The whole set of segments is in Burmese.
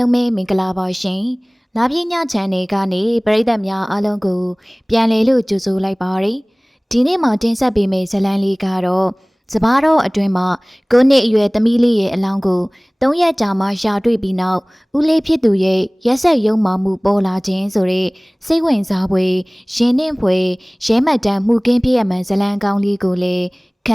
လုံးပဲမင်္ဂလာပါရှင်။လာပြည့်ညချန်နယ်ကနေပရိသတ်များအားလုံးကို ပြန်လည်လို့ကြိုဆိုလိုက်ပါရစေ။ဒီနေ့မှတင်ဆက်ပေးမယ့်ဇတ်လန်းလေးကတော့စပားတော်အတွင်းမှာကိုနှစ်အရွယ်သမီးလေးရဲ့အလောင်းကို၃ရက်ကြာမှရှာတွေ့ပြီးနောက်ဦးလေးဖြစ်သူရဲ့ရက်ဆက်ယုံမှမှုပေါ်လာခြင်းဆိုတဲ့စိတ်ဝင်စားဖွယ်ရင်နှင့်ဖွယ်ရဲမှတ်တမ်းမှုကင်းဖြစ်ရမှန်ဇတ်လန်းကောင်းလေးကိုလည်းခ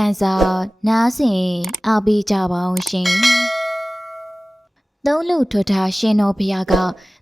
န်းစားနားဆင်အားပေးကြပါအောင်ရှင်။ သုံးလူထွတ်ထားရှင်တော်ဘုရားက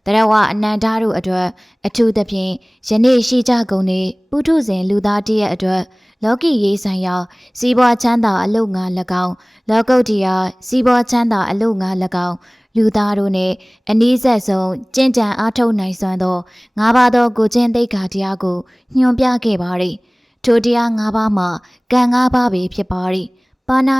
တရဝအနန္တတို့အတွက်အထူးသဖြင့်ယနေ့ရှိကြကုန်တဲ့ပုထုဇဉ်လူသားတည်းရဲ့အတွက်လောကီရေးဆိုင်ရာစီးပွားချမ်းသာအလုပ်ငါ၎င်းလောကုတ္တရာစီးပွားချမ်းသာအလုပ်ငါ၎င်းလူသားတို့နဲ့အနည်းဆက်ဆုံးကြင်ကြံအားထုတ်နိုင်စွမ်းသောငါးပါးသောကိုချင်းသိက္ခာတရားကိုညွှန်ပြခဲ့ပါသည်ထိုတရားငါးပါးမှာကံငါးပါးပဲဖြစ်ပါသည်ပါဏာ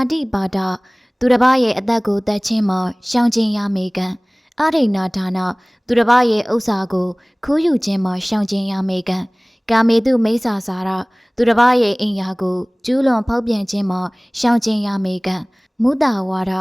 တိပါဒ သူတစ်ပါးရဲ့အသက်ကိုတတ်ချင်းမှရှောင်ကျင်ရမေကံအရိဏဒါနသူတစ်ပါးရဲ့ဥစ္စာကိုခူးယူခြင်းမှရှောင်ကျင်ရမေကံကာမေတုမိစ္ဆာစာရသူတစ်ပါးရဲ့အိမ်ယာကိုကျူးလွန်ဖောက်ပြန်ခြင်းမှရှောင်ကျင်ရမေကံမုဒ္ဒဝါဒ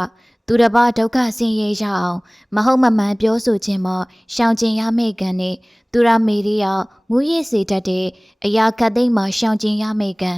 သူတစ်ပါးဒုက္ခဆင်းရဲရအောင် မဟုတ်မမှန်ပြောဆိုခြင်းမှရှောင်ကျင်ရမေကံနဲ့သူရမေရိယမူရည်စေတတ်တဲ့အရာခတ်သိမ်းမှရှောင်ကျင်ရမေကံ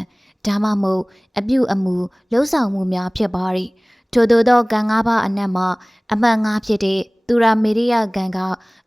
ဒါမှမဟုတ်အပြုအမူလှုပ်ဆောင်မှုများဖြစ်ပါ၏ ထို့သောသောကံ၅ပါးအနက်မှအမှတ်၅ဖြစ်တဲ့သူရမေရိယကံက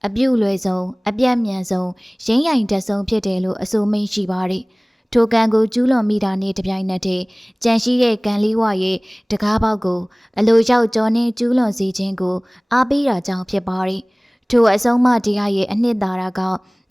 အပြုလွယ်ဆုံးအပြတ်မြန်ဆုံးရင်းရိုင်တက်ဆုံးဖြစ်တယ်လို့အဆိုမိန့်ရှိပါသည်ထိုကံကိုကျူးလွန်မိတာနဲ့တပြိုင်နက်တည်းကြံရှိတဲ့ကံလေးဝရဲ့တကားပေါက်ကိုအလိုရောက်ကြောနှင်းကျူးလွန်စေခြင်းကိုအားပေးတာကြောင့်ဖြစ်ပါသည်ထိုအဆုံးမတရားရဲ့အနှစ်သာရက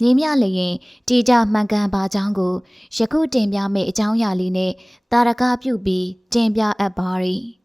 မြင်းမြလျင်တီကြမှန်ကန်ပါကြောင်းကိုယခုတင်ပြမယ့်အကြောင်းအရာလေးနဲ့တာရကပြုပြီးတင်ပြအပ်ပါသည်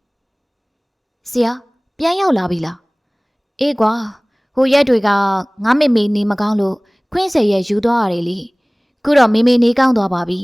ဆရာပြန်ရောက်လာပြီလားအေးကွာဟိုရက်တွေကငါမေမေနေမကောင်းလို့ခွင့်စေရဲ့ယူသွားရတယ်လေခုတော့မေမေနေကောင်းသွားပါပြီ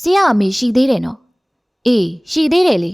ဆရာအမေရှိသေးတယ်နော်အေးရှိသေးတယ်လေ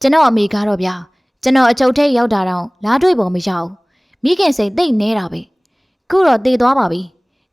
ကျွန်တော်အမေကတော့ဗျာကျွန်တော်အချုပ်ထဲရောက်တာတော့လားတွေ့ပေါ်မရဘူးမိခင်စိတ်သိမ့်နေတာပဲခုတော့တည်သွားပါပြီ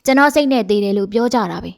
ကျွန်တော်စိတ်နဲ့တည်တယ်လို့ပြောကြတာပဲ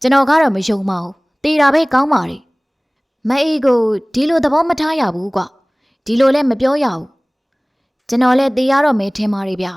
ကျွန်တော်ကတော့မယုံပါဘူးတည်တာပဲကောင်းပါလေမအေးကိုဒီလိုသဘောမထားရဘူးကွာ ဒီလိုလည်းမပြောရဘူးကျွန်တော်လည်းတည်ရတော့မယ်ထင်ပါတယ်ဗျာ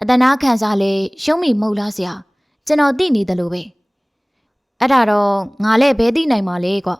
အတနာခံစားလဲရှုံးမိမဟုတ်လားဆရာကျွန်တော်သိနေတယ်လို့ပဲအဲ့ဒါတော့ငါလည်းဘဲသိနိုင်ပါလေကွာ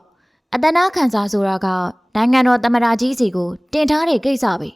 အတနာခံစားဆိုတာကနိုင်ငံတော်သမ္မတကြီးစီကိုတင်ထားတဲ့ကိစ္စပဲ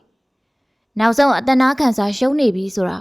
နောက်ဆုံးအတနာခံစားရှုံးနေပြီဆိုတာ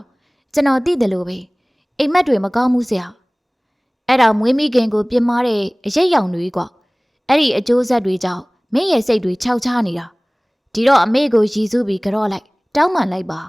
ကျွန်တော်သိတယ်လို့ပဲအိမ်မက်တွေမကောင်းဘူးဆရာအဲ့ဒါမွေးမိခင်ကိုပြစ်မှားတဲ့အရိပ်ရောင်တွေကွာအဲ့ဒီအကျိုးဆက်တွေကြောင့်မင်းရဲ့စိတ်တွေခြောက်ခြားနေတာ ဒီတော့အမေကိုရည်စူးပြီးကြော့လိုက်တောင်းပန်လိုက်ပါ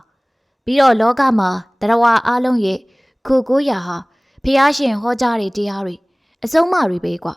ပြီးတော့လောကမှာတရဝအားလုံးရဲ့ခုကိုရာဟာဖះရှင်ဟောကြားတဲ့တရားတွေအဆုံးအမတွေပဲကွာ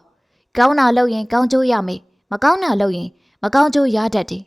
ကောင်းတာလုပ်ရင်ကောင်းကျိုးရမယ်မကောင်းတာလုပ်ရင်မကောင်းကျိုးရတတ်တယ်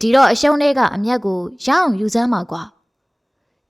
ဒီတော့အရှုံးတွေကအမျက်ကိုရအောင်ယူစမ်းပါကွာ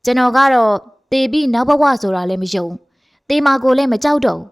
ကျွန်တော်ကတော့တေပြီးနောက်ဘဝဆိုတာလည်းမယုံတေမာကိုလည်းမကြောက်တော့ဘူး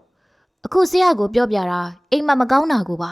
အခုဆရာကိုပြောပြတာအိမ်မက်မကောင်းတာကိုပါ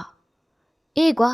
အေးကွာ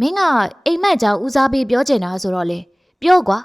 မင်းကအိမ်မက်ကြောင့်ဦးစားပေးပြောချင်တာဆိုတော့လေပြောကွာ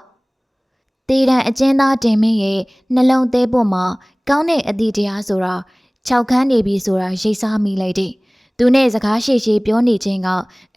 တေတံအကျဉ်းသားတင်မင်းရဲ့နှလုံးသေးပွမှာကောင်းတဲ့အသည့်တရားဆိုတာ၆ခန်းနေပြီဆိုတာရိပ်စားမိလိုက်တယ်။သူနဲ့စကားရှိရှိပြောနေခြင်းက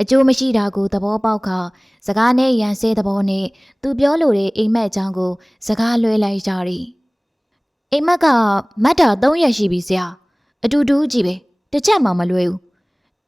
အကျိုးမရှိတာကိုသဘောပေါက်ခါစကားနဲ့ရန်ဆဲသဘောနဲ့သူပြောလိုတဲ့အိမ်မက်အကြောင်းကို စကားလွှဲလိုက်ကြတယ်။အိမ်မက်ကမတ်တာ၃ရက်ရှိပြီဆရာ။အတူတူကြီးပဲတစ်ချက်မှမလွဲဘူး။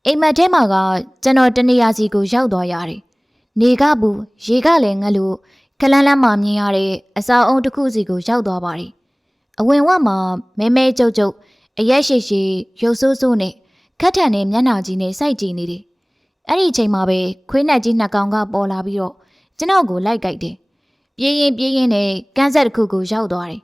အိမ်မက်ထဲမှာကကျွန်တော်တနေရာစီကိုရောက်သွားရတယ်။နေကဘူးရေကလည်းငတ်လို့ခလန်းလန်းမှမြင်ရတဲ့အစာအုံတစ်ခုစီကိုရောက်သွားပါတယ်။အဝင်ဝမှာမဲမဲကြုတ်ကြုတ်အရက်ရှိရှိရုပ်ဆိုးဆိုးနဲ့ခက်ထန်နဲ့မျက်နှာကြီးနဲ့စိုက်ကြည့်နေတယ်။အဲ့ဒီအချိန်မှာပဲခွေးနက်ကြီးနှစ်ကောင်ကပေါ်လာပြီးတော့ကျွန်တော်ကိုလိုက်ကြိုက်တယ်။ပြေးရင်ပြေးရင်နဲ့ကန်းဆက်တစ်ခုကိုရောက်သွားတယ်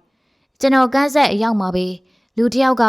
။ကျွန်တော်ကန်းဆက်အရောက်မှာပဲလူတစ်ယောက်က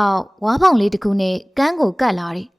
ဝါးဖောင်လေးတစ်ခုနဲ့ကန်းကိုကတ်လာတယ်။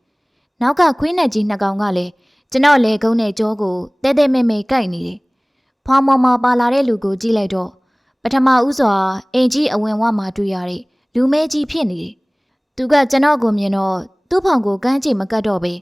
နောက်ကခွေးနက်ကြီးနှစ်ကောင်ကလည်းကျွန်တော်လေကုန်းနဲ့ကြောကိုတဲတဲမဲမဲကြိုက်နေတယ်။ဖောင်မော်မှာပါလာတဲ့လူကိုကြည့်လိုက်တော့ပထမဦးစွာအင်ကြီးအဝင်ဝမှာတွေ့ရတဲ့လူမဲကြီးဖြစ်နေတယ်။သူကကျွန်တော်ကိုမြင်တော့သူ့ဖောင်ကိုကန်းချင်မကတ်တော့ပဲ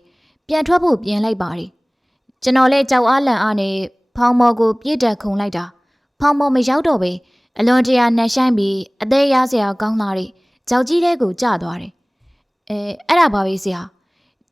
ပြန်ထွက်ဖို့ပြင်လိုက်ပါတယ်။ကျွန်တော်လည်းကြောက်အားလန့်အားနဲ့ဖောင်မော်ကိုပြည့်တက်ခုန်လိုက်တာ။ဖောင်မော်မရောက်တော့ပဲအလွန်တရာနှက်ဆိုင်ပြီးအသေးရစရာကောင်းလာတဲ့ကြောက်ကြီးတဲ့ကိုကျသွားတယ်။အဲအဲ့ဒါပါပဲဆရာ။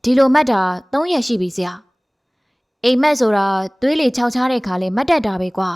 ဒီလိုမှတ်တာ၃ရက်ရှိပြီဆရာ။အိမ်မက်ဆိုတာသွေးလေခြောက်ချားတဲ့ခါလဲမတ်တက်တာပဲကွာ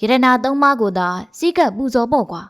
ယရနာသုံးပါးကိုသာစီးကပ်ပူဇော်ပေါ့ကွာ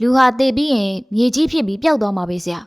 လူဟာတည်ပြီးရင်မြေကြီးဖြစ်ပြီးပျောက်သွားမှာပဲဆရာ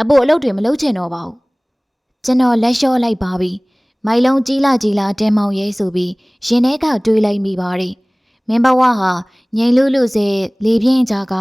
အဖို့အလုပ်တွေမလုပ်ချင်တော့ပါဘူးကျွန်တော်လက်လျှော့လိုက်ပါပြီမိုင်လုံးကြီးလာကြီးလာတဲမောင်ရဲဆိုပြီးရင်ထဲကတွေးလိုက်မိပါတယ်မင်းဘဝဟာငိန်လူလူစေလေပြင်းကြက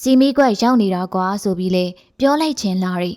စီမီကွက်ရောက်နေတာကွာဆိုပြီးလေပြောလိုက်ခြင်းလာရီ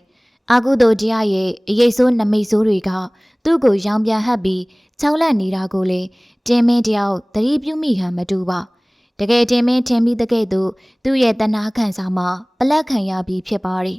အာကုသိုတရားရဲ့အရေးဆိုးနမိတ်ဆိုးတွေကသူ့ကိုရောင်ပြန်ဟပ်ပြီးချောက်လက်နေတာကိုလေတင်းမင်းတယောက်သတိပြုမိဟန်မတူပါတကယ်တင်းမင်းထင်ပြီးတကယ်သူသူ့ရဲ့တနာခံစားမှပလက်ခံရပြီးဖြစ်ပါရီ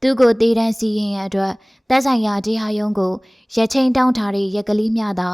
သူ့ကိုတေးတန်းစီရင်ရအတွက်တက်ဆိုင်ရာတရားရုံးကိုရက်ချင်းတောင်းထားတဲ့ရက်ကလေးမျှသာ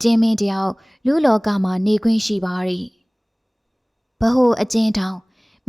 တင်းမင်းတယောက်လူလောကမှာနေခွင့်ရှိပါရီဘဟုအကျဉ်းထောင်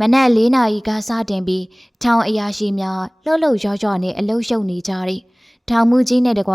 မနက်၄နာရီကစတင်ပြီးထောင်အရာရှိများလှုပ်လှုပ်ရော်ရော်နဲ့အလုရှုပ်နေကြတယ်။ထောင်မှုကြီးနဲ့တကွ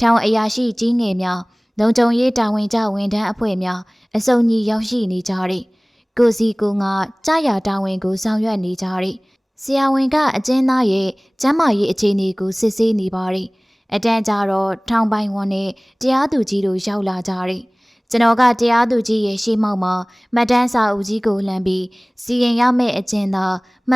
ထောင်အရာရှိကြီးငယ်များလုံခြုံရေးတာဝန်ကျဝန်ထမ်းအဖွဲ့များအစုံကြီးရောက်ရှိနေကြတယ်။ကိုစီကိုငါကြာရတာဝန်ကိုဆောင်ရွက်နေကြတယ်။ဆရာဝန်ကအကျဉ်းသားရဲ့ကျန်းမာရေးအခြေအနေကိုစစ်ဆေးနေပါတယ်။အတန်းကြတော့ထောင်ပိုင်ဝန်နဲ့တရားသူကြီးတို့ရောက်လာကြတယ်။ ကျွန်တော်ကတရားသူကြီးရဲ့ရှေ့မှောက်မှာမတ်တန်းစာအုပ်ကြီးကိုလှမ်းပြီးစီရင်ရမယ့်အကျဉ်းသာမ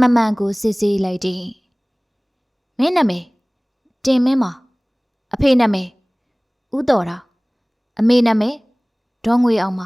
မမှန်ကိုစစ်ဆေးလိုက်တယ်။မင်းနာမည်တင်မင်းမအဖေနာမည်ဦးတော်တာအမေနာမည်ဒေါငွေအောင်မ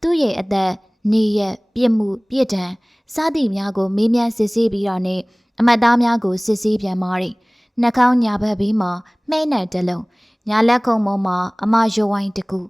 သူ့ရဲ့အသက်နေရက်ပြစ်မှုပြစ်ဒဏ်စသည့်များကိုမေးမြန်းစစ်ဆေးပြီးတော့နဲ့အမတ်သားများကိုစစ်ဆေးပြန်မာတယ်။နှာခေါင်းညာဘက်ဘေးမှာမှဲ့နဲ့တလုံးညာလက်ခုံပေါ်မှာအမရွဝိုင်းတစ်ခု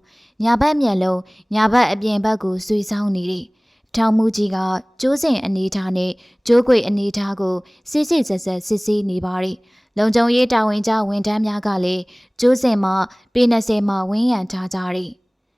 ညာဘက်မျက်လုံးညာဘက်အပြင်ဘက်ကိုဆွေဆောင်နေတယ်။ထောင်မှုကြီးကကျိုးစင်အနေထားနဲ့ကျိုးကွေအနေထားကိုစစ်စစ်ဆက်ဆက်စစ်ဆေးနေပါတယ်။လုံခြုံရေးတာဝန်ကျဝန်ထမ်းများကလည်းကျိုးစင်မှာပေ20မှာဝင်းရံထားကြတယ်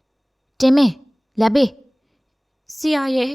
။တင်မင်းလက်ပေးဆရာရဲ့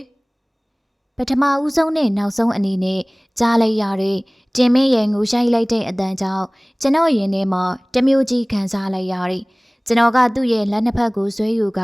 ပထမဦးဆုံးနဲ့နောက်ဆုံးအနေနဲ့ကြားလိုက်ရတဲ့တင်မင်းရဲ့ငိုရှိုက်လိုက်တဲ့အတန်ကြောင့်ကျွန်တော်ရင်ထဲမှာတမျိုးကြီးခံစားလိုက်ရတယ်။ ကျွန်တော်ကသူ့ရဲ့လက်နှစ်ဖက်ကိုဆွဲယူက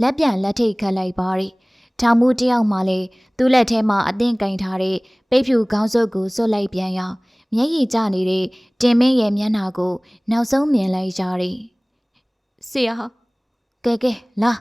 လက်ပြန်လက်ထိတ်ခတ်လိုက်ပါတယ်။ထောင်မှုတယောက်မှလည်းသူ့လက်ထဲမှာအသင့်ကင်ထားတဲ့ပိတ်ဖြူခေါင်းစုပ်ကိုစွတ်လိုက်ပြန်ရောမျက်ရည်ကျနေတဲ့တင်မင်းရဲ့မျက်နှာကို နောက်ဆုံးမြင်လိုက်ရတယ်။ဆရာကဲကဲလာ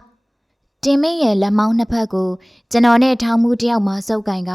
တင်မင်းရဲ့လက်မောင်းနှစ်ဖက်ကိုကျွန်တော်နဲ့ထောင်မှုတယောက်မှစုပ်ကင်က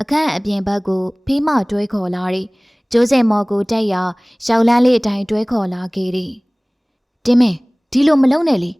အခန့်အပြင်ဘက်ကိုဖေးမတွဲခေါ်လာတယ်။ကျိုးစင်မော်ကိုတက်ရရောက်လန်းလေးအတိုင်းတွဲခေါ်လာခဲ့တယ်။တင်မင်း ဒီလိုမလုံးနဲ့လေ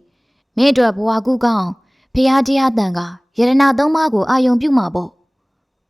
မင်းအတွက်ဘဝကူကောင်းဖះတရားတန်ကယရနာသုံးပါးကိုအာယုံပြုမှာပေါ့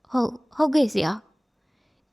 ဟုတ်ဟုတ်ကဲ့ဆရာ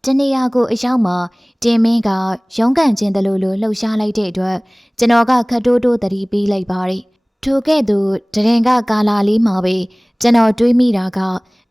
တနေရာကိုအရောက်မှာတင်မင်းကရုံးကန်ခြင်းတလို့လို့လှုပ်ရှားလိုက်တဲ့အတွက်ကျွန်တော်ကခတ်တိုးတိုးတတိပေးလိုက်ပါတယ် ထိုကဲ့သို့တရင်ကကာလာလေးမှာပဲကျွန်တော်တွေးမိတာက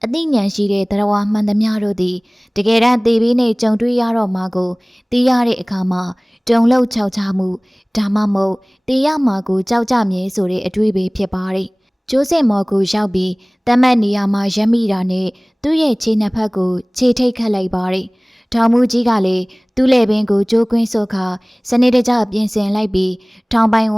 အသိဉာဏ်ရှိတဲ့တရားဝမှန်သမျှတို့သည်တကယ်တမ်းသေပြီးနဲ့ကြုံတွေ့ရတော့မှာကိုသိရတဲ့အခါမှာတုံလောက်ချောက်ချမှုဒါမှမဟုတ်တေရမှာကိုကြောက်ကြမြဲဆိုတဲ့အတွေးပဲဖြစ်ပါတယ်။ကျိုးစင်မော်ကိုရောက်ပြီးတမတ်နေရာမှာရက်မိတာနဲ့သူ့ရဲ့ခြေနှစ်ဖက်ကိုခြေထိတ်ခတ်လိုက်ပါတယ်။ ထောင်မူကြီးကလည်းသူ့လက်ပင်ကိုကြိုးကွင်းစော့ခါစနေတကျပြင်ဆင်လိုက်ပြီးထောင်ပိုင်ဝ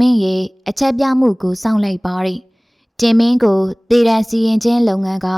မင်းရဲ့အချက်ပြမှုကိုစောင့်လိုက်ပါတယ်။တင်မင်းကိုတေတံစီရင်ချင်းလုပ်ငန်းက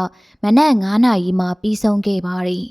မနက်9နာရီမှပြီးဆုံးခဲ့ပါတယ်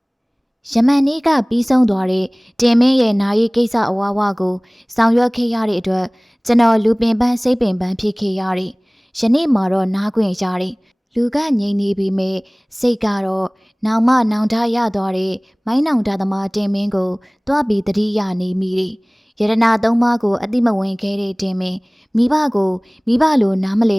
။ယမန်နေ့ကပြီးဆုံးသွားတဲ့တင်မင်းရဲ့နာရီကိစ္စအဝါဝါကိုဆောင်ရွက်ခဲ့ရတဲ့အတွက်ကျွန်တော်လူပင်ပန်းစိတ်ပင်ပန်းဖြစ်ခဲ့ရတယ်။ယနေ့မှာတော့နားခွင့်ရတယ်။ လူကငြိမ်နေပြီမဲ့စိတ်ကတော့နောင်မနောင်တရသွားတဲ့မိုင်းနောင်တသမားတင်မင်းကိုတွားပြီးတတိယနေမိတယ်။ယရနာသုံးပါးကိုအတိမဝင်ခဲ့တဲ့တင်မင်းမိဘကိုမိဘလိုနားမလဲ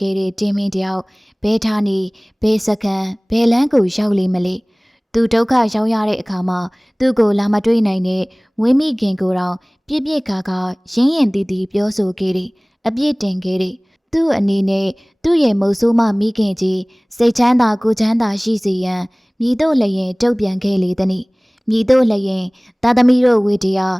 ခဲ့တဲ့တင်မင်းတယောက်ဘဲထားနေဘဲစကန်ဘဲလန်းကိုရောက်လိမ့်မလဲ။သူဒုက္ခရောက်ရတဲ့အခါမှာသူ့ကိုလာမတွေ့နိုင်တဲ့ဝင်းမိခင်ကိုတော့ပြစ်ပြစ်ခါခါရင်းရင်တီတီပြောဆိုခဲ့တယ်အပြစ်တင်ခဲ့တယ် သူ့အနေနဲ့သူ့ရဲ့မုတ်ဆိုးမမိခင်ကြီးစိတ်ချမ်းသာကိုချမ်းသာရှိစေရန်မြည်တို့လည်းရင်တုတ်ပြန်ခဲ့လေသည်။မြည်တို့လည်းရင်သာသမီတို့ဝေတရား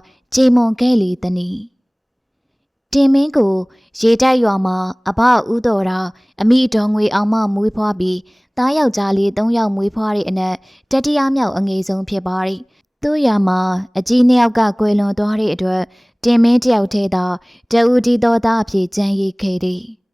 ကြေမွန်ခဲ့လေသည်။တင်မင်းကိုရေတိုက်ရွာမှာအဘဦးတော်တာအမိတော်ငွေအောင်မမွေးဖွားပြီးသားယောက်ျားလေး၃ယောက်မွေးဖွားတဲ့အနက်တတိယမြောက်အငယ်ဆုံးဖြစ်ပါတယ်။သူ့ရမှာအကြီးနှစ်ယောက်ကကွယ်လွန်သွားတဲ့အတွက်တင်မင်းတယောက်ထဲသာတဦးဒီတော်သားအဖြစ်ကြံရည်ခဲ့တယ်။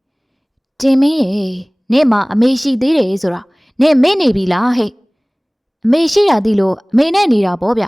တင်မင်းရေနေ့မှအမေရှိသေးတယ်ဆိုတာနေ့မေ့နေပြီလားဟဲ့။အမေရှိရသည်လို့အမေနဲ့နေတာပေါ့ဗျ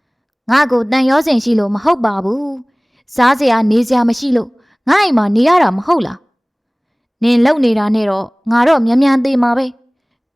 ။ငါကိုတန်ရောစင်ရှိလို့မဟုတ်ပါဘူး။စားစရာနေစရာမရှိလို့ငါ့အိမ်မှာနေရတာမဟုတ်လား။နနင်လုံနေတာနဲ့တော့ငါတော့မြန်မြန်သေးမှာပဲ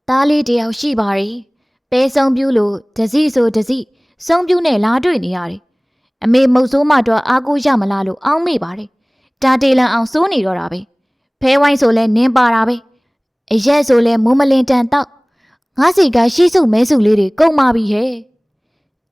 သားလေးတယောက်ရှိပါရီပဲဆုံးပြူးလို့ဒစီဆိုဒစီဆုံးပြူးနဲ့လားတွေ့နေရတယ်အမေမုတ်ဆိုးမတော့အားကိုးရမလားလို့အောင်းမိပါတယ်တာတေလန်အောင်စိုးနေတော့တာပဲ ဖဲဝိုင်းဆိုလဲနင်းပါတာပဲအရက်ဆိုလဲမိုးမလင်တန်တော့ငါစီကရှိစုမဲစုလေးတွေကုန်ပါပြီဟဲ့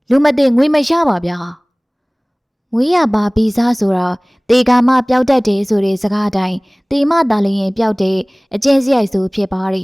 လူမသိငွေမရပါဗျာမွေးရပါပြီးစားဆိုတာတေကာမပျောက်တတ်တယ်ဆိုတဲ့စကားတိုင်းတေမတာလျင်ပျောက်တဲ့အကျင့်စရိုက်ဆိုဖြစ်ပါရီ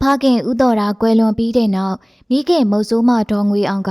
ဖခင်ဥတော်ရာကွယ်လွန်ပြီးတဲ့နောက်မိခင်မုတ်ဆိုးမတော်ငွေအောင်က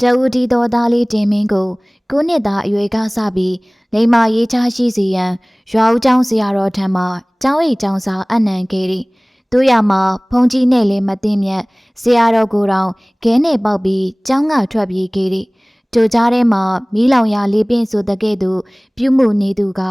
တအူဒီတော်သားလေးတင်မင်းကိုကိုနှစ်သားအရွယ်ကစပြီး လိမ္မာရေးချရှိစီရန်ရွာဦးကျောင်းဆရာတော်ထံမှကျောင်းအိမ်ကျောင်းစာအနံခဲ့သည်တို့ရမှာဖုန်ကြီးနဲ့လည်းမသိမြတ်ဆရာတော်ကိုယ်တောင်ခဲနဲ့ပေါက်ပြီးကျောင်းကထွက်ပြေးခဲ့သည်ကြိုကြားထဲမှာမီးလောင်ရာလေးပင်ဆိုတဲ့ကဲ့သို့ပြုမှုနေသူက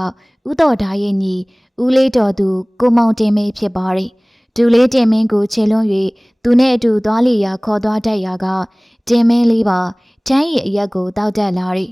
ဥတော်ဓာရဲ့ညီဦးလေးတော်သူကိုမောင်တင်မေဖြစ်ပါရီဒူလေးတင်မင်းကိုခြေလွန်၍သူနဲ့အတူသွားလီရာခေါ်သွားတတ်ရာကတင်မင်းလေးပါတန်းရည်အရက်ကိုတောက်တက်လာရီ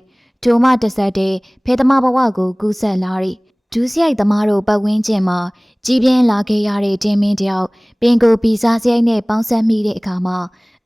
ဒိုမတဆက်တဲ့ဖေသမာဘဝကိုကူးဆက်လာရီဒူးစရိုက်သမားတို့ပတ်ဝန်းကျင်မှာကြည်ပြင်းလာခဲ့ရတဲ့တင်မင်းတယောက်ပင်ကိုပီစားစရိုက်နဲ့ပေါင်းဆက်မိတဲ့အခါမှာ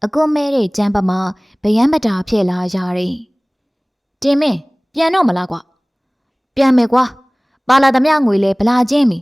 အကွမဲတဲ့ကျမ်းပမာဗယံမတာဖြစ်လာရတဲ့တင်မင်းပြန်တော့မလားကွာပြန်မယ်ကွာပါလာသမျှငွေလဲဗလာချင်းပြီ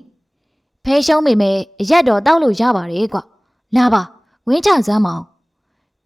ဖဲရှုံးမိမယ်အရက်တော်တောက်လို့ရပါတယ်ကွာလာပါဝင်းချစမ်းမအောင်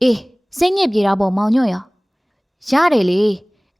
အေးစိတ်ညစ်ပြေတာပေါ့မောင်ညွန့်ရရတယ်လေ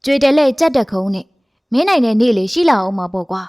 ကြွေတယ်လဲကြက်တက်ခုံးနဲ့မင်းနိုင်တဲ့နေ့လေရှိလာအောင်မှာပေါ့ကွာ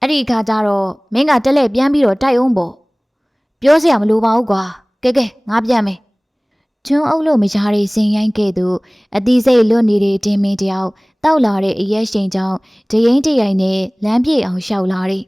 အဲ့ဒီအခါကျတော့မင်းကတက်လက်ပြန်ပြီးတော့တိုက်အောင်ပေါ့ပြောစရာမလိုပါဘူးကွာကဲကဲငါပြန်မယ်ကျွန်းအုပ်လို့မရတဲ့စင်ရိုင်းကဲ့သို့အသီးစိတ်လွတ်နေတဲ့တင်းမင်းတယောက်တောက်လာတဲ့အရက်ရှိန်ကြောင့်ဒရင်တရိုင်နဲ့လမ်းပြေအောင်ရှောက်လာတဲ့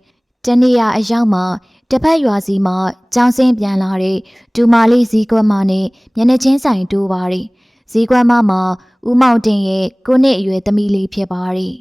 တနေရအရောက်မှာတစ်ဖက်ရွာစီမှာကြောင်းစင်းပြန်လာတဲ့ဒူမာလေးဇီးကွက်မနဲ့မျက်နှာချင်းဆိုင်တိုးပါတဲ့ဇီးကွက်မမှာ ဦးမောင်တင်ရဲ့ကိုနှစ်အရွယ်သမီးလေးဖြစ်ပါတဲ့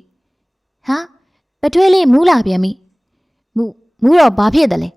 ဟာပထွေးလေးမူးလာပြန်ပြီမူမူးတော့ဘာဖြစ်တယ်လဲ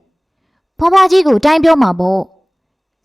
ဖွားဖွားကြီးကိုတိုင်းပြောမှာပေါ့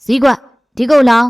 ဇီးကွက်ဒီကုတ်လောင်း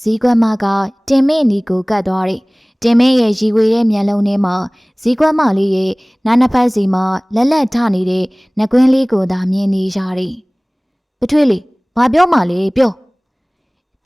ဇီးကွက်မကတင်မင်းနီကိုကတ်သွားတယ်။တင်မင်းရဲ့ရီဝေရဲ့မျက်လုံးထဲမှာဇီးကွက်မလေးရဲ့နားနှစ်ဖက်စီမှာလက်လက်ထနေတဲ့နှကွင်းလေးကိုသာမြင်နေရတယ်။ပထွေးလေးဘာပြောမှလဲပြော။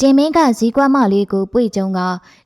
တင်မင်းကဇီးကွက်မလေးကိုပွေကြုံက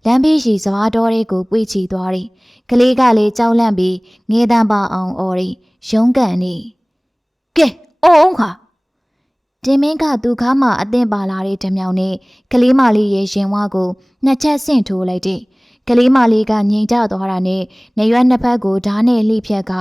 လမ်းဘေးရှိစဘာတော်လေးကိုပွေချီသွားတယ်။ကလေးကလည်းကြောက်လန့်ပြီးငေးတန်းပါအောင်အော်ရီရုံးကန်နေ။ကဲအော်အောင်ခါတင်မင်းကသူ့ခါမှအသင့်ပါလာတဲ့ဓမြောင်နဲ့ကလေးမလေးရဲ့ရင်ဝါကိုနှစ်ချက်ဆင့်ထိုးလိုက်တဲ့ကလေးမလေးကငြိမ်ကျသွားတာနဲ့နေရွက်နှစ်ဖက်ကိုဓာတ်နဲ့လှိဖြတ်က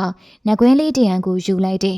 နှကွင်းလေးတရံကိုယူလိုက်တဲ့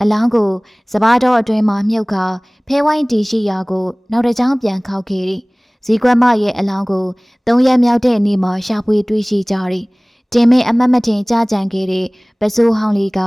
အလောင်းကိုစပားတော်အတွင်းမှာမြုပ်ခါဖဲဝိုင်းတီရှိရာကို နောက်တစ်ကြောင်းပြန်ခောက်ခဲ့သည်ဇီကွက်မရဲ့အလောင်းကိုသုံးရက်မြောက်တဲ့နေ့မှာရှာဖွေတွေ့ရှိကြသည်တင်မင်းအမတ်မတင်ကြကြံခဲ့တဲ့ပစိုးဟောင်းလေးက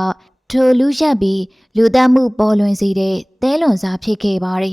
ထိုလူရက်ပြီးလူသက်မှုပေါ်လွင်စေတဲ့သဲလွန်စားဖြစ်ခဲ့ပါရီ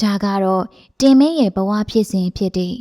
ဒါကတော့တင်မင်းရဲ့ဘဝဖြစ်စဉ်ဖြစ်တယ်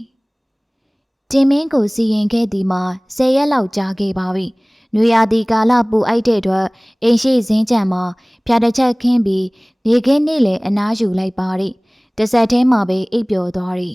တင်မင်းကိုစီရင်ခဲ့သည်မှာ၁၀ရက်လောက်ကြာခဲ့ပါပြီ နွေရာသီကာလပူအိုက်တဲ့အတွက်အိမ်ရှိစင်းကြံမှာဖြာတစ်ချက်ခင်းပြီးနေခင်းနေ့လေအနားယူလိုက်ပါရီတစ်ဆက်ထဲမှာပဲအိပ်ပျော်သွားရီ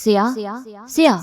ဆရာဆရာဆရာ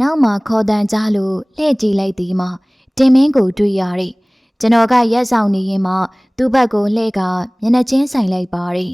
နောက်မှခေါ်တန်ကြလို့လှည့်ကြည့်လိုက်သည်မှာတင်မင်းကိုတွေ့ရတဲ့ကျွန်တော်ကရက်ဆောင်နေရင်မှသူ့ဘက်ကိုလှည့်ကမျက်နှာချင်းဆိုင်လိုက်ပါတဲ့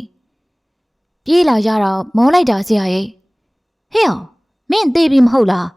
ပြေးလာရတော့မောလိုက်တာဆရာရဲ့ဟဲ့အောင်မင်းသေးပြီမဟုတ်လား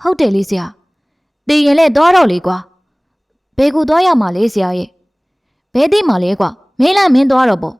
ဟုတ်တယ်လေဆရာ သေးရင်လည်းသွားတော့လေကွာဘယ်ကိုသွားရမှာလဲဆရာရဲ့ဘဲသိမှာလဲကွာမင်းလည်းမင်းသွားတော့ပေါ့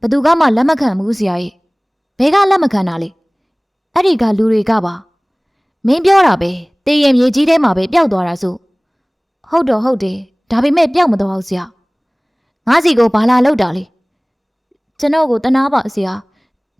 ဘသူကမှလက်မခံဘူးဆရာရဲ့ဘဲကလက်မခံတာလေအဲ့ဒီကလူတွေကပါမင်းပြောတာပဲတေးရင်မြေကြီးထဲမှာပဲပျောက်သွားတာဆိုဟုတ်တော့ဟုတ်တယ်ဒါပေမဲ့ပျောက်မသွားဘူးဆရာငါစီကိုဘာလာလောက်တာလဲကျွန်တော်ကိုတနာပါဆရာ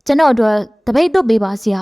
ကျွန်တော်အတွက်တပိတ်သွတ်ပေးပါဆရာ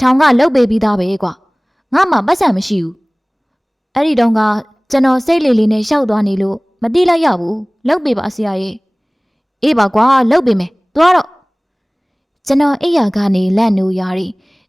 ထောင်ကလုတ်ပေးပြီးသားပဲကွာငါမှပတ်စံမရှိဘူး အဲ့ဒီတုန်းကကျွန်တော်စိတ်လေးလေးနဲ့ရှောက်သွားနေလို့မတိလိုက်ရဘူးလုတ်ပေးပါဆရာရဲ့အေးပါကွာလုတ်ပေးမယ်သွားတော့ကျွန်တော်အိယာကနေလက်နိုးရရီ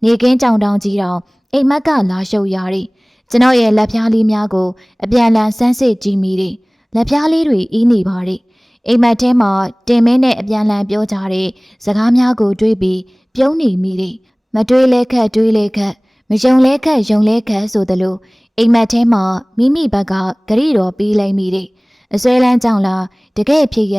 နေကင်းကြောင်တောင်ကြီးတောင်အိမ်မက်ကလာရှုပ်ရရီကျွန်တော်ရဲ့လက်ဖျားလေးများကိုအပြန်လန်ဆန်းစစ်ကြည့်မိတယ်။လက်ဖျားလေးတွေအီးနေပါတဲ့။အိမ်မက်ထဲမှာတင်မင်းနဲ့အပြန်လန်ပြောကြတဲ့စကားများကိုတွေးပြီးပြုံးနေမိတယ်။မတွေးလဲခက်တွေးလဲခက်မယုံလဲခက်ယုံလဲခက်ဆိုသလို အိမ်မက်ထဲမှာမိမိဘက်ကဂရိတော်ပြီးလိုက်မိတယ်။အစွဲလန်းကြောင့်လားတကယ်ဖြစ်ရ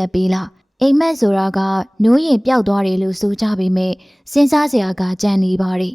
က်ပြီးလားအိမ်မက်ဆိုတာကနိုးရင်ပျောက်သွားတယ်လို့ဆိုကြပေမဲ့စဉ်းစားစရာကကြံနေပါရီ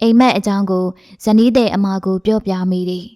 အိမ်မက်အကြောင်းကိုဇနီးတဲ့အမကိုပြောပြမိတယ်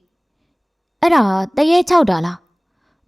အဲ့ဒါတရေချောက်တာလား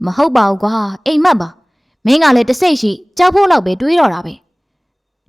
မဟုတ်ပါဘူးကွာအိမ်မက်ပါမင်းကလည်းတစိတ်ရှိကြောက်ဖို့လောက်ပဲတွေးတော့တာပဲ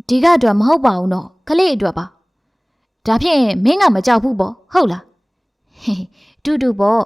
ဒီကအတွက်မဟုတ်ပါဘူးနော်ခလေးအတွက်ပါဒါဖြင့်မင်းကမကြောက်ဘူးပေါ့ဟုတ်လားဟေး တူတူပေါ့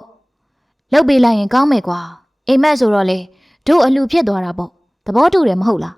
လှုပ်ပေးလိုက်ရင်ကောင်းမယ်ကွာအိမ်မက်ဆိုတော့လေတို့အလူဖြစ်သွားတာပေါ့သဘောတူတယ်မဟုတ်လား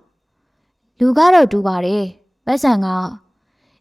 လူကတော့တူပါတယ်ပတ်စံက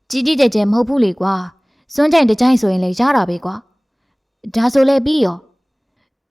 ကြီးကြီးကျယ်ကျယ်မဟုတ်ဘူးလေကွာစွန်းကြိုင်တကြိုင်ဆိုရင်လေရတာပဲကွာဒါဆိုလေပြီးရော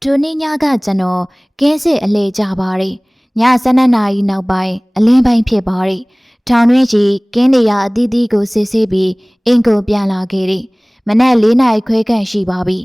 ဒုနေ့ညကကျွန်တော်ကင်းစစ်အလေကြပါတယ်ည7နာရီနောက်ပိုင်းအလင်းပိုင်းဖြစ်ပါတယ်ထောင်တွင်းကြီးကင်းနေရအသီးသီးကိုစစ်ဆေးပြီးအင်ကိုပြန်လာခဲ့တယ်မနက်၄နာရီခွဲခန့်ရှိပါပြီ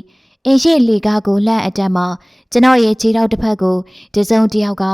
အင်ရှိလီကားကိုလှမ်းအတက်မှာကျွန်တော်ရဲ့ခြေထောက်တစ်ဖက်ကိုတစုံတစ်ယောက်က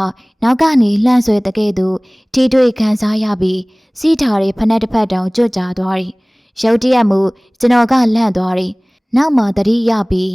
နောက်ကနေလှမ်းဆွဲတဲ့ကဲ့သို့ထိတွေ့ခံစားရပြီးစီးထားတဲ့ဖက်နှက်တစ်ဖက်တောင်ကျွတ်ကြသွားတယ်။ရုတ်တရက်မှုကျွန်တော်ကလန့်သွားတယ်။နောက်မှသတိရပြီး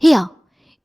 ဟေ့အောင်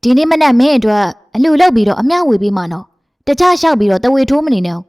ဒီနေ့မနက်မင်းအတွက်အလှလုပ်ပြီးတော့အမျှဝေပေးမှနော်။တခြားလျှောက်ပြီးတော့တဝေထိုးမနေနဲ့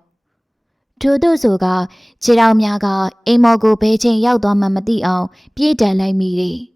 ။ထို့သူဆိုကခြေထောက်များကအိမ်မော်ကိုဘဲချင်းရောက်သွားမှမသိအောင်ပြေးတန်လိုက်မိတယ်။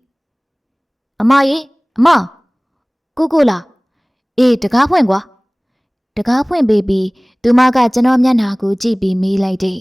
အမရေအမကိုကိုလာအေးတကားဖွင့်ကွာတကားဖွင့်ပေးပြီးသူမကကျွန်တော်မျက်နှာကိုကြည့်ပြီးမေးလိုက်တယ်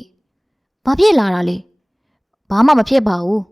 ဘာဖြစ်လာတာလဲဘာမှမဖြစ်ပါဘူး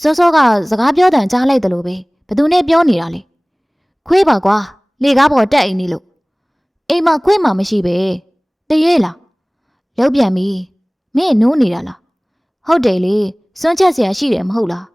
စောစောကစကားပြောတန်ကြားလိုက်တယ်လို့ပဲဘသူနဲ့ပြောနေတာလဲခွေးပါကွာလေကားပေါ်တက်အိမ်နေလို့အိမ်မှာခွေးမှမရှိပဲတရွေ့လားလောက်ပြန်ပြီမင်းနိုးနေတာလားဟုတ်တယ်လေစွန့်ချက်စရာရှိတယ်မဟုတ်လား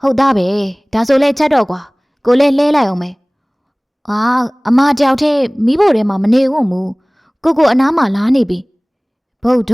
ဟုတ်သားပဲဒါဆိုလဲချက်တော့ကွာကိုလည်းလဲလိုက်အောင်မယ်။အာအမတယောက်တည်းမိဖို့ထဲမှာမနေဝံ့ဘူး။ကိုကိုအနားမှာလားနေပြီ။ဗုဒ္ဓ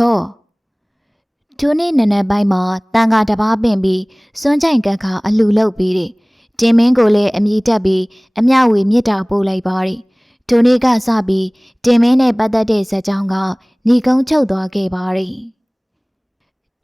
ဒုနေ့နနက်ပိုင်းမှာတန်ခါတပားပင်ပြီးစွန်းချိုင်ကက်ခါအလူလုပ်ပြီးတယ်။တင်မင်းကိုလည်းအမြည်တက်ပြီးအမျှဝေမြစ်တာပို့လိုက်ပါတယ်။ဒုနေ့ကစပြီးတင်မင်းနဲ့ပတ်သက်တဲ့ဇာတ်ကြောင်းကညီကုန်းချုပ်သွားခဲ့ပါတယ်။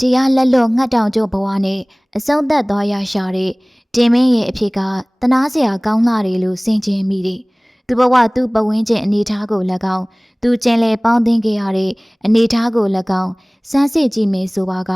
တရားလက်လွတ်ငှက်တောင်ကျို့ဘဝနဲ့အဆုံးသက်သွားရရှာတဲ့တင်မင်းရဲ့အဖြစ်ကတနာစရာကောင်းလာတယ်လို့စင်ကြင်မိတယ်။သူဘဝသူ့ပဝင်းကျင်အနေထားကို၎င်းသူကျင်လေပေါင်းသိခဲ့ရတဲ့အနေထားကို၎င်းစမ်းစစ်ကြည့်မယ်ဆိုပါက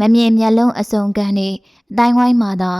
မမြင်မျက်လုံးအစုံကန်နဲ့အတိုင်းဝိုင်းမှာသာ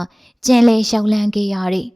ကျင်လေရှောက်လန်းခဲ့ရတဲ့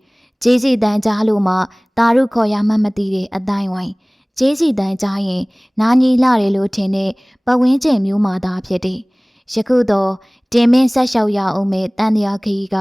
ဂျေးစီတန်ကြားလို့မှတာရုခေါ်ရမှမသိတဲ့အတိုင်းဝိုင်းဂျေးစီတန်ကြားရင်နာညီလာတယ်လို့ထင်တဲ့ပဝင်းကျင်မျိုးမှသာဖြစ်တယ်။ ယခုတော့တင်မင်းဆက်လျှောက်ရအောင်မဲ့တန်တရားခရီးက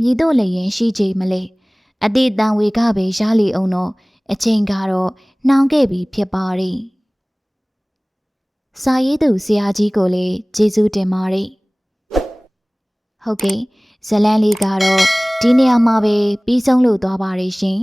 မြည်တို့လည်းရင်ရှိချေမလဲအတိတန်ဝေကပဲရလီအောင်တော့အချိန်ကတော့နှောင်းခဲ့ပြီဖြစ်ပါရီစာရေးသူဆရာကြီးကိုလည်းကျေးဇူးတင်ပါတယ်ဟုတ်ကဲ့ဇလန်းလေးကတော့ဒီနေရာမှာပဲပြီးဆုံးလို့သွားပါရရှင်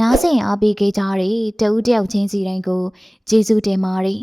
နားဆင်အားပေးခဲ့ကြတဲ့တဦးတယောက်ချင်းစီတိုင်းကိုကျေးဇူးတင်ပါတယ်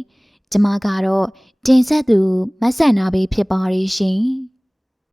ကျမကတော့ တင်ဆက်သူမဆန်နာပဲဖြစ်ပါရရှင်